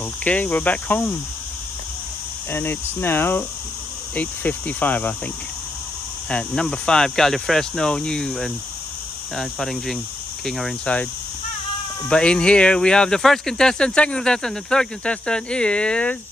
Okay, we're back home. And it's now 8.55, I think. At number 5, Califresno, New and uh, King are inside. But in here, we have the first contestant, second contestant, and third contestant is...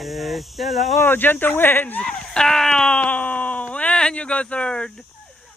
is Stella. Oh, Gentle wins! Oh, and you go third.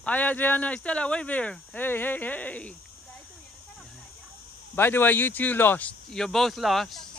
Hi, Adriana. Stella, wave here. Hey, hey, hey. By the way, you two lost. You're both lost.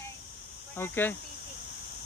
Okay.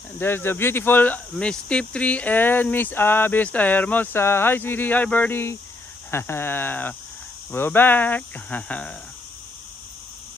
And there's the beautiful Miss Tiptree and Miss Vistahermosa. Hi, sweetie. Hi, birdie. We're back.